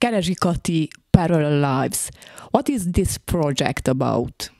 Kati Parallel Lives. What is this project about?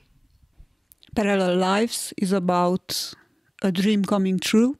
Parallel Lives is about a dream coming true.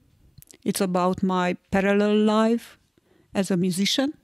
It's about my parallel life as a musician.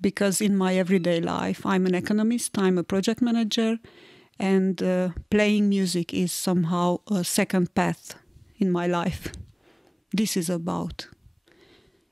Because in my everyday life, I'm an economist, I'm a project manager, and uh, playing music is somehow a second path in my life. This is about.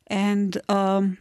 And um,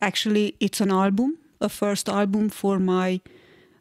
actually, it's an album, a first album for my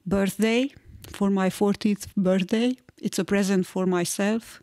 birthday, for my 40th birthday. It's a present for myself.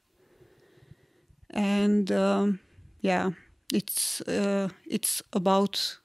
And um, yeah, it's uh, it's about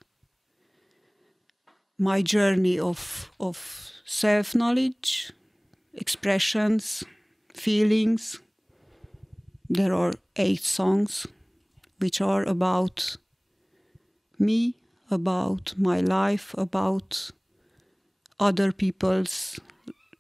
my journey of of self knowledge, expressions, feelings. There are eight songs which are about me, about my life, about other people's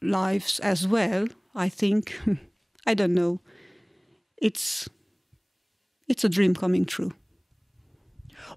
lives as well. I think I don't know. It's it's a dream coming true.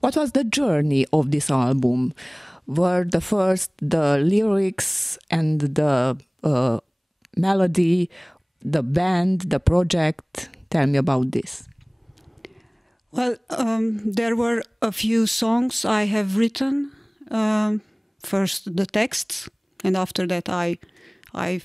What was the journey of this album? Were the first the lyrics and the uh, melody, the band, the project? Tell me about this. Well, um, there were a few songs I have written. Um, first the texts, and after that I, I,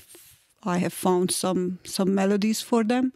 I have found some some melodies for them,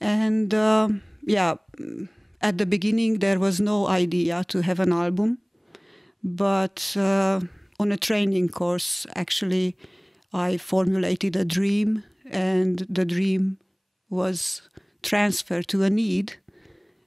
and uh, yeah, at the beginning there was no idea to have an album, but uh, on a training course actually I formulated a dream, and the dream was transferred to a need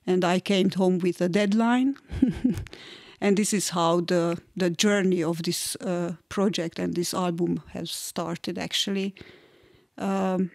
and I came home with a deadline. and this is how the the journey of this uh, project and this album has started. Actually, um,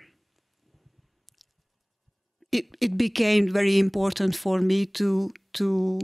it it became very important for me to to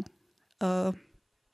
uh,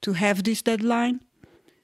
to have this deadline,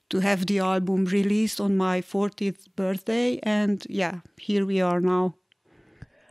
to have the album released on my 40th birthday, and yeah, here we are now.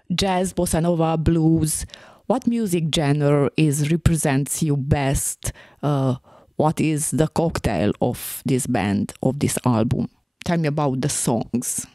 Jazz, bossa nova, blues what music genre is represents you best? Uh, what is the cocktail of this band of this album? Tell me about the songs.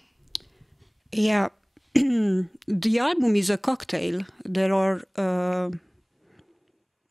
Yeah, the album is a cocktail. There are uh,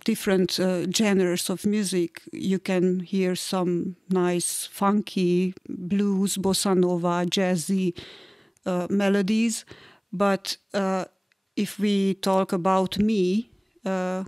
different uh, genres of music. You can hear some nice funky blues, bossa nova, jazzy uh, melodies, but uh, if we talk about me, uh,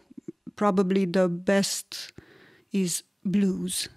probably the best is blues.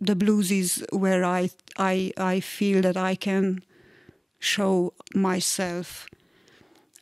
The blues is where I I I feel that I can show myself.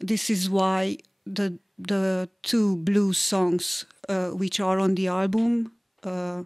This is why the the two blues songs uh, which are on the album uh,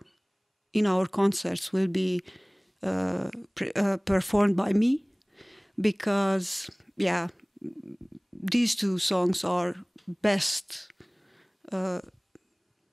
in our concerts will be uh, uh performed by me because yeah these two songs are best uh,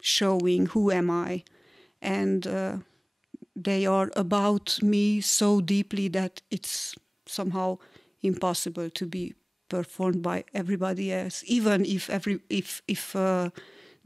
showing who am I, and uh, they are about me so deeply that it's somehow impossible to be performed by everybody else, even if every if if uh,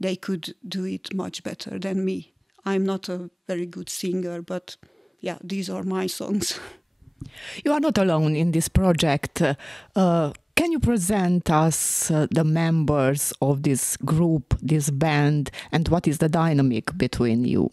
they could do it much better than me. I'm not a very good singer, but yeah, these are my songs. You are not alone in this project. Uh, can you present us uh, the members of this group, this band, and what is the dynamic between you?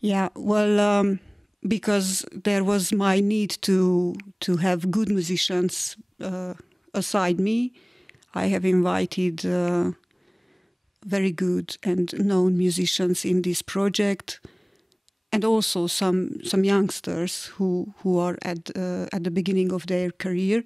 Yeah, well, um, because there was my need to to have good musicians uh, aside me, I have invited uh, very good and known musicians in this project, and also some some youngsters who who are at uh, at the beginning of their career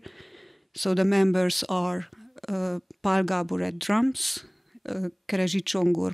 so the members are uh, Pál Gábor at drums, uh,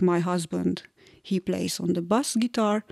my husband, he plays on the bass guitar,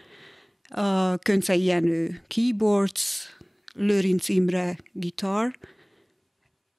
uh, Könczey Jenő keyboards, Lőrincz Imre guitar,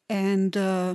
and uh,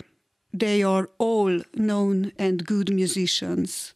they are all known and good musicians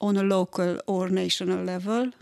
on a local or national level.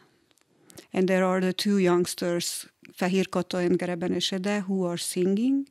And there are the two youngsters, Fehér Kata and Gerebenes Ede, who are singing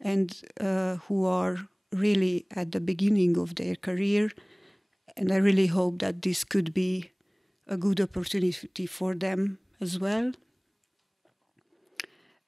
and uh, who are really at the beginning of their career. And I really hope that this could be a good opportunity for them as well.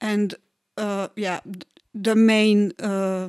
And uh, yeah, the main uh,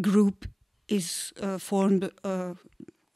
group is uh, formed uh,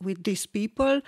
with these people,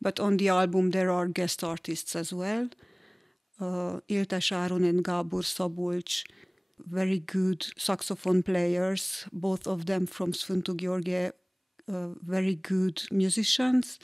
but on the album there are guest artists as well. Uh, Éltes and Gábor Szabolcs, very good saxophone players, both of them from Sfântu Gheorghe, uh, very good musicians.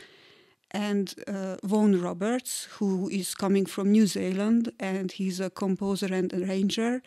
And uh, Vaughn Roberts, who is coming from New Zealand, and he's a composer and arranger,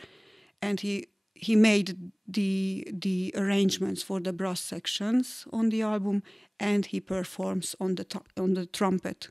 and he he made the the arrangements for the brass sections on the album, and he performs on the on the trumpet.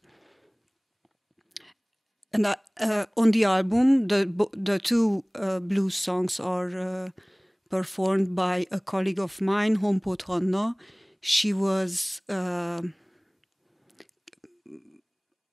And uh, uh, on the album, the the two uh, blues songs are uh, performed by a colleague of mine, Hompot Hanna. She was uh,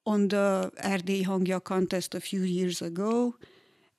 on the Erdély Hangja contest a few years ago.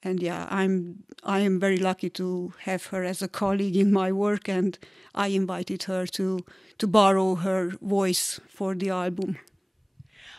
And yeah i'm i am very lucky to have her as a colleague in my work. And i invited her to to borrow her voice for the album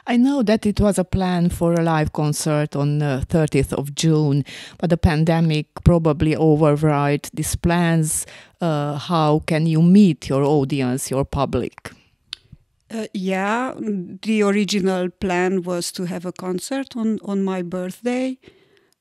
I know that it was a plan for a live concert on the 30th of June, but the pandemic probably override these plans. Uh, how can you meet your audience, your public? Uh, yeah, the original plan was to have a concert on, on my birthday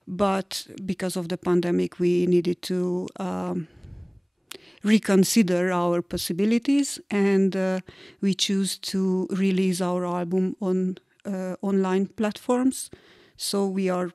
but because of the pandemic, we needed to um, reconsider our possibilities, and uh, we choose to release our album on uh, online platforms. So we are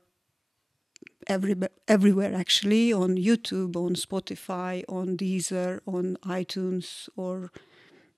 every, everywhere actually on YouTube, on Spotify, on Deezer, on iTunes, or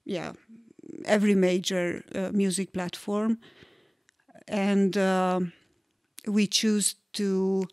yeah, every major uh, music platform, and uh, we choose to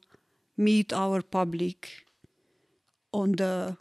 meet our public on the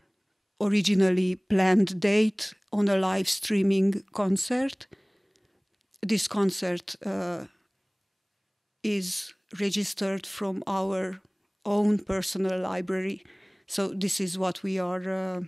originally planned date on a live streaming concert. This concert uh, is registered from our own personal library. So, this is what we are uh,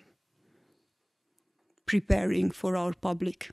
preparing for our public.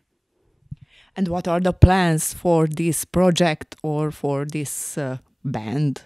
And what are the plans for this project or for this uh, band?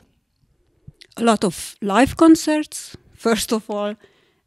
a lot of live concerts, first of all,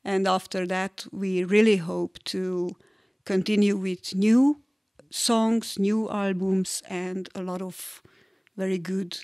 and after that, we really hope to continue with new songs, new albums, and a lot of very good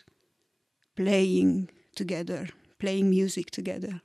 playing together, playing music together.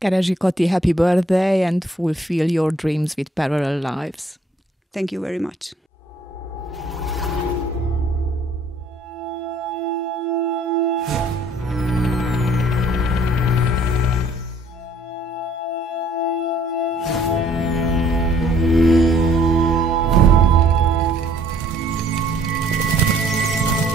Kerezsi Kati, happy birthday and fulfill your dreams with parallel lives. Thank you very much.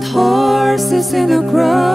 horses in a crowd.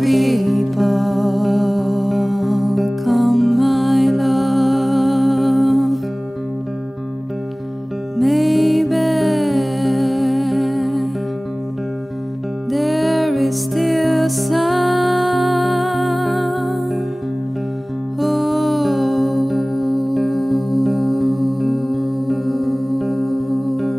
For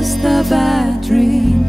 just a bad dream.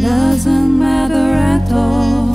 Doesn't matter at all.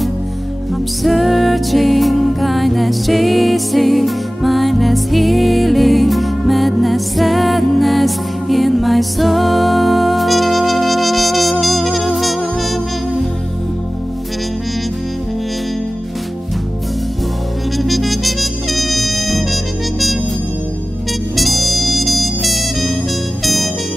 I'm searching, kindness chasing Mindless healing, madness, sadness in my soul.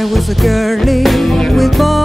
I was a girlie with boys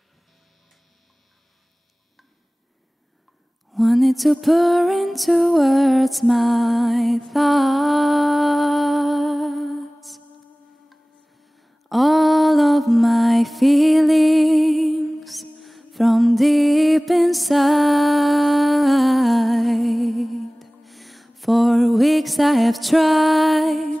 weeks I have tried,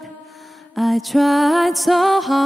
I tried so hard,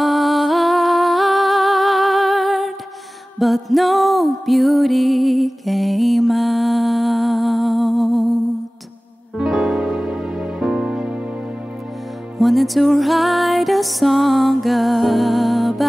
but no beauty came out. Wanted to write a song about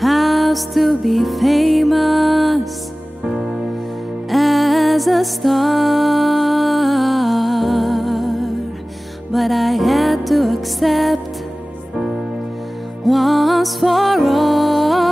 house to be famous a star, but I had to accept once for all.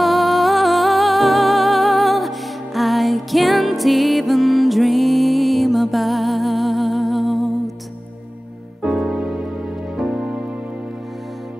I can't even dream about.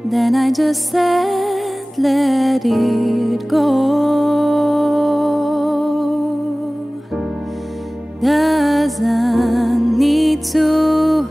Then I just said, let it go. Doesn't need to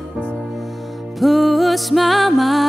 push my mind.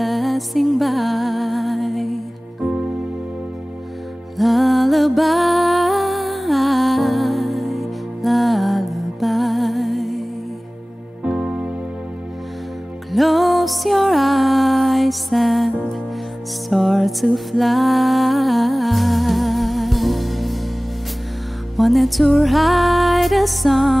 To write a song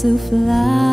to fly.